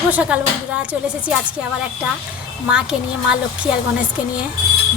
শুভ সকাল বন্ধুরা, চলে এসেছি আজকে আবার একটা মাকে নিয়ে, মা লক্ষ্মী আর গণেশকে নিয়ে।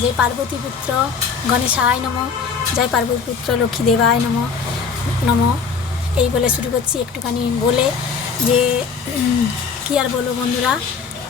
যে পার্বতী পুত্র, গণেশ আয় নম। জয় পার্বতী পুত্র, লক্ষ্মী দেবায় নম নম। এই বলে শুরু করছি একটুখানি বলে যে কী আর বলব বন্ধুরা,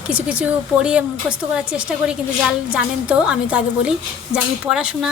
কিছু কিছু পড়িয়ে মুখস্থ করার চেষ্টা করি, কিন্তু যা জানেন তো, আমি তো আগে বলি যে আমি পড়াশোনা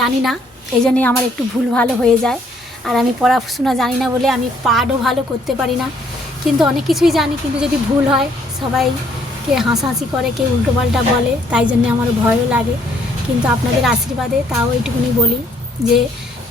জানি না, এই জন্যই আমার একটু ভুল ভালো হয়ে যায়। আর আমি পড়াশোনা জানি না বলে আমি পাঠও ভালো করতে পারি না। কিন্তু অনেক কিছুই জানি, কিন্তু যদি ভুল হয় সবাই কে হাসাহাসি করে কে উল্টোপাল্টা বলে, তাই জন্য আমার ভয়ও লাগে। কিন্তু আপনাদের আশীর্বাদে তাও এইটুকুনি বলি যে,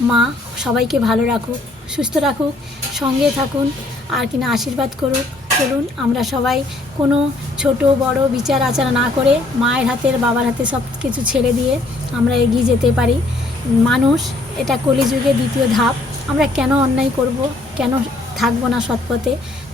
মা, সবাইকে ভালো রাখুক, সুস্থ রাখুক, সঙ্গে থাকুন, আর কিনা আশীর্বাদ করুক। চলুন, আমরা সবাই কোনো ছোট, বড় বিচার আচার না করে, মায়ের হাতের, বাবার হাতে সব কিছু ছেড়ে দিয়ে আমরা এগিয়ে যেতে পারি। মানুষ, এটা কলিযুগে দ্বিতীয় ধাপ। আমরা কেন অন্যায় করব? কেন থাকব না সৎপথে।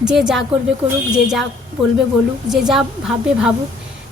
যে যা করবে করুক, যে যা বলবে বলুক, যে যা ভাববে ভাবুক,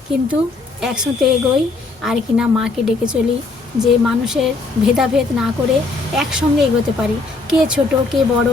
কিন্তু একসাথে এগোই। আর কি না মাকে ডেকে চলি, যে মানুষের ভেদাভেদ না করে একসঙ্গে এগোতে পারি। কে ছোট, কে বড়,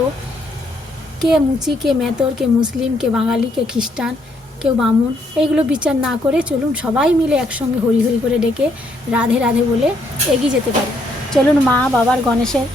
কে মুচি, কে মেতর, কে মুসলিম, কে বাঙালি, কে খ্রিস্টান, কেউ বামুন, এইগুলো বিচার না করে চলুন সবাই মিলে একসঙ্গে হরি হরি করে ডেকে রাধে রাধে বলে এগিয়ে যেতে পারি। চলুন মা বাবার গণেশের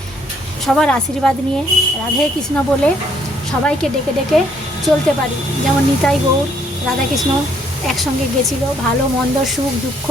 সবার আশীর্বাদ নিয়ে রাধে কৃষ্ণ বলে সবাইকে ডেকে ডেকে চলতে পারি। যেমন নিতাই গৌর রাধাকৃষ্ণ একসঙ্গে গেছিল, ভালো, মন্দ, সুখ, দুঃখ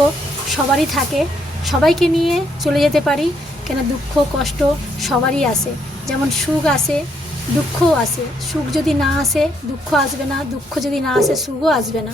সবারই থাকে। সবাইকে নিয়ে চলে যেতে পারি, কেন দুঃখ, কষ্ট সবারই আসে। যেমন সুখ আসে, দুঃখও আসে। সুখ যদি না আসে, দুঃখ আসবে না। দুঃখ যদি না আসে, সুখও আসবে না।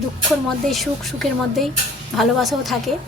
দুঃখর মধ্যেই সুখ, সুখের মধ্যেই ভালোবাসাও থাকে।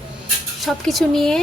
সব কিছু নিয়ে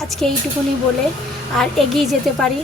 আজকে এইটুকুনি বলে আর এগিয়ে যেতে পারি।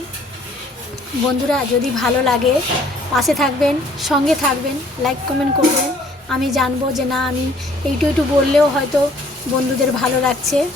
বন্ধুরা, যদি ভালো লাগে, পাশে থাকবেন, সঙ্গে থাকবেন লাইক কমেন্ট করবেন। আমি জানব যে, না, আমি এইটু একটু বললেও হয়তো বন্ধুদের ভালো লাগছে।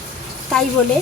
তাই বলে,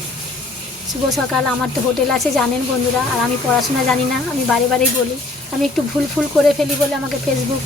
শুভ সকাল। আমার তো হোটেল আছে, জানেন বন্ধুরা, আর আমি পড়াশোনা জানি না, আমি বারে বারেই বলি। আমি একটু ভুল ফুল করে ফেলি বলে আমাকে ফেসবুক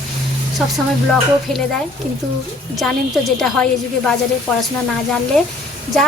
সবসময় ব্লকও ফেলে দেয়। কিন্তু জানেন তো, যেটা হয় এই যুগে বাজারে পড়াশোনা না জানলে, যা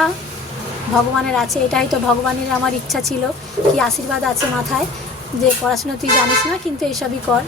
ভগবানের আছে, এটাই তো ভগবানের আমার ইচ্ছা ছিল, কি আশীর্বাদ আছে মাথায়, যে পড়াশোনা তুই জানিস না, কিন্তু এইসবই কর।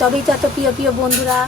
তবেই তো এত প্রিয় প্রিয় বন্ধুরা,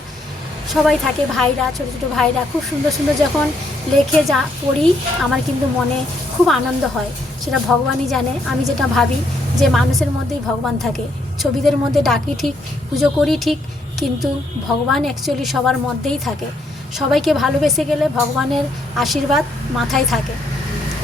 সবাই থাকে, ভাইরা, ছোটো ছোটো ভাইরা, খুব সুন্দর সুন্দর যখন লেখে যা পড়ি, আমার কিন্তু মনে খুব আনন্দ হয়। সেটা ভগবানই জানে, আমি যেটা ভাবি যে মানুষের মধ্যেই ভগবান থাকে। ছবিদের মধ্যে ডাকি ঠিক, পুজো করি ঠিক, কিন্তু ভগবান অ্যাকচুয়ালি সবার মধ্যেই থাকে। সবাইকে ভালোবেসে গেলে ভগবানের আশীর্বাদ মাথায় থাকে।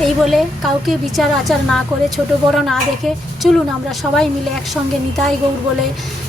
এই বলে কাউকে বিচার আচার না করে ছোট বড় না দেখে চলুন আমরা সবাই মিলে একসঙ্গে নিতাই গৌর বলে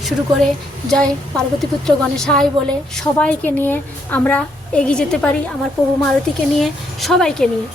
শুরু করে জয় পার্বতীপুত্র গণেশাই বলে সবাইকে নিয়ে আমরা এগিয়ে যেতে পারি, আমার প্রভু মারতীকে নিয়ে, সবাইকে নিয়ে।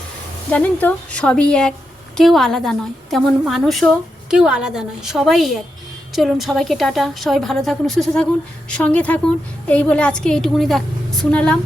জানেন তো, সবই এক, কেউ আলাদা নয়। তেমন মানুষও কেউ আলাদা নয়, সবাই এক। চলুন সবাইকে টাটা, সবাই ভালো থাকুন, সুস্থ থাকুন, সঙ্গে থাকুন। এই বলে আজকে এইটুকুনি দেখ শোনালাম।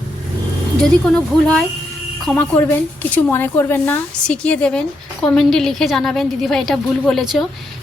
যদি কোনো ভুল হয় ক্ষমা করবেন, কিছু মনে করবেন না, শিখিয়ে দেবেন, কমেন্টে লিখে জানাবেন, দিদিভাই, এটা ভুল বলেছ,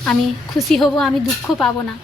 আমি খুশি হব, আমি দুঃখ পাবো না।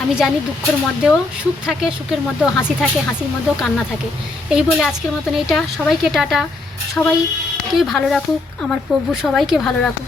আমি জানি দুঃখের মধ্যেও সুখ থাকে, সুখের মধ্যেও হাসি থাকে, হাসির মধ্যেও কান্না থাকে। এই বলে আজকের মতন এইটা। সবাইকে টাটা। সবাইকে ভালো রাখুক। আমার প্রভু সবাইকে ভালো রাখুক।